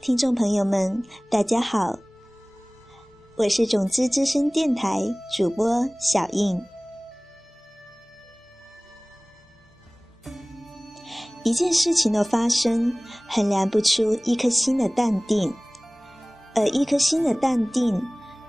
听众朋友们，大家好，我是种子之声电台主播小印。一件事情的发生，衡量不出一颗心的淡定，而一颗心的淡定，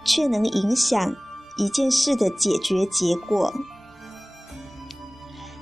却能影响一件事的解决结果。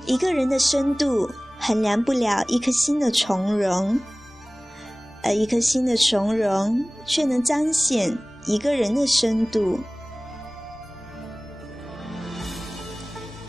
一个人的深度，衡量不了一颗心的从容，而一颗心的从容，却能彰显一个人的深度。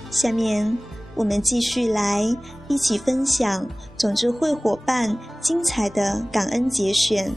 下面。我们继续来一起分享总之会伙伴精彩的感恩节选。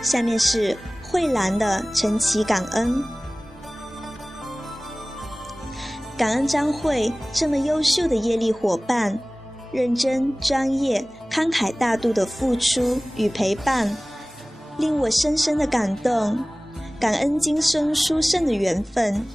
下面是慧兰的晨祈感恩，感恩张慧这么优秀的业力伙伴，认真、专业、慷慨大度的付出与陪伴，令我深深的感动。感恩今生殊胜的缘分。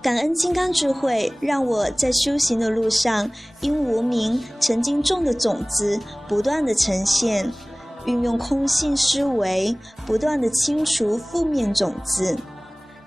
感恩金刚智慧，让我在修行的路上，因无名曾经种的种子不断的呈现，运用空性思维，不断的清除负面种子，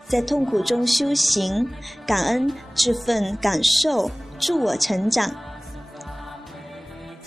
在痛苦中修行，感恩这份感受，助我成长。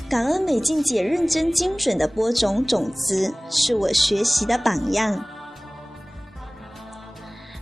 感恩美静姐认真精准的播种种子，是我学习的榜样。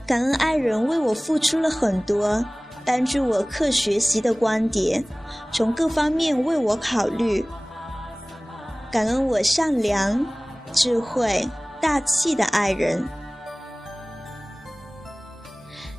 感恩爱人为我付出了很多，帮助我课学习的观点，从各方面为我考虑。感恩我善良、智慧、大气的爱人。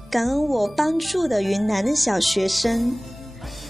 感恩我帮助的云南的小学生，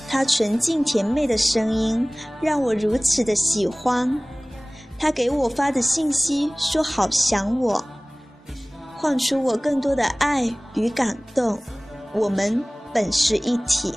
他纯净甜美的声音让我如此的喜欢。他给我发的信息说好想我。唤出我更多的爱与感动，我们本是一体。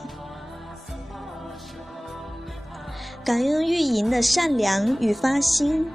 感恩玉莹的善良与发心，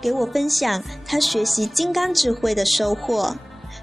给我分享她学习金刚智慧的收获；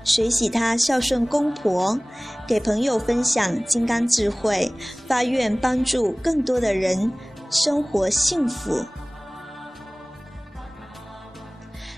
水洗她孝顺公婆，给朋友分享金刚智慧，发愿帮助更多的人生活幸福。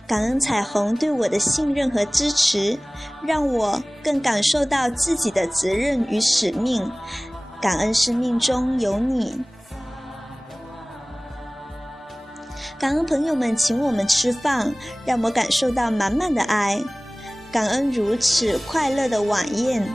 感恩彩虹对我的信任和支持，让我更感受到自己的责任与使命。感恩生命中有你，感恩朋友们请我们吃饭，让我感受到满满的爱。感恩如此快乐的晚宴，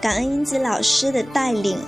感恩英子老师的带领，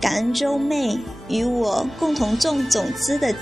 感恩周妹与我共同种种子的。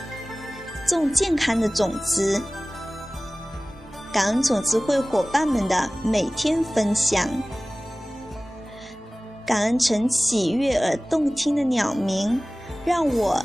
种健康的种子，感恩种子会伙伴们的每天分享，感恩晨起悦耳动听的鸟鸣，让我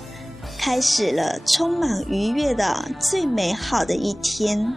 开始了充满愉悦的最美好的一天。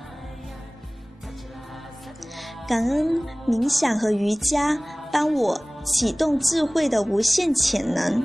感恩冥想和瑜伽帮我启动智慧的无限潜能，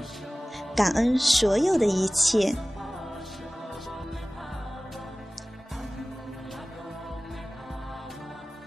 感恩所有的一切。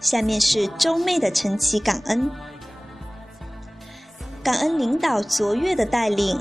下面是周妹的晨起感恩，感恩领导卓越的带领，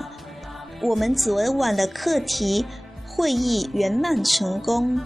我们昨晚的课题会议圆满成功。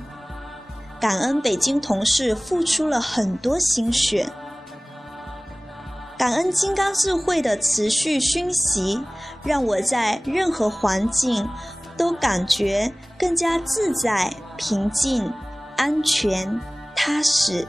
感恩北京同事付出了很多心血，感恩金刚智慧的持续熏习，让我在任何环境都感觉更加自在、平静、安全、踏实。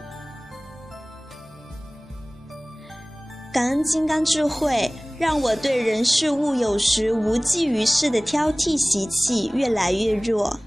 感恩金刚智慧，让我对人事物有时无济于事的挑剔习气越来越弱，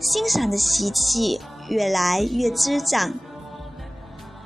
欣赏的习气越来越滋长。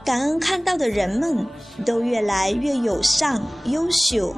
感恩看到的人们都越来越友善优秀。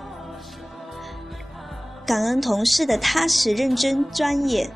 感恩同事的踏实认真专业，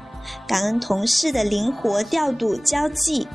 感恩同事的灵活调度交际。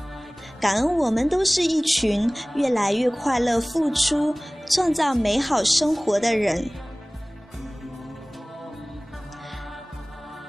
感恩我们都是一群越来越快乐、付出、创造美好生活的人。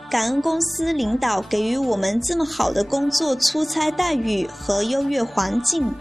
感恩公司领导给予我们这么好的工作、出差待遇和优越环境。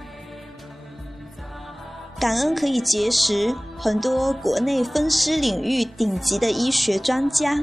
感恩可以结识很多国内分尸领域顶级的医学专家，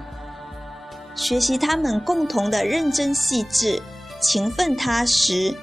学习他们共同的认真细致、勤奋踏实、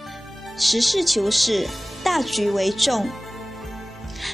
实事求是、大局为重。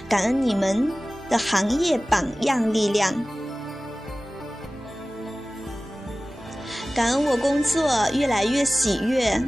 感恩你们的行业榜样力量。感恩我工作越来越喜悦，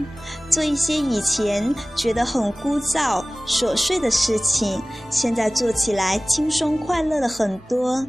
做一些以前觉得很枯燥琐碎的事情，现在做起来轻松快乐了很多。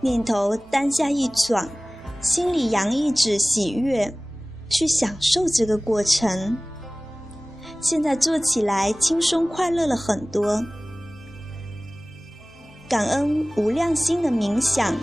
念头当下一转，心里洋溢着喜悦，去享受这个过程。现在做起来轻松快乐了很多。感恩无量心的冥想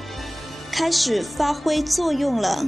开始发挥作用了。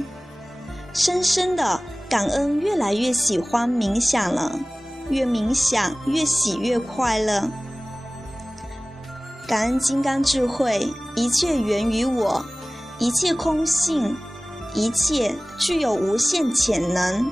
深深的感恩，越来越喜欢冥想了，越冥想越喜越快乐。感恩金刚智慧，一切源于我，一切空性，一切具有无限潜能。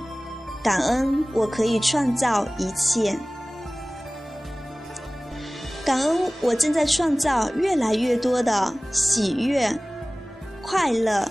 感恩我可以创造一切，感恩我正在创造越来越多的喜悦、快乐、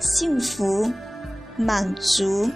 幸福。满足。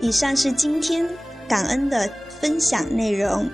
以上是今天感恩的分享内容，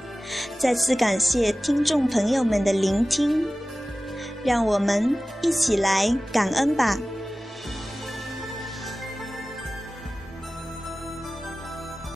再次感谢听众朋友们的聆听，让我们一起来感恩吧。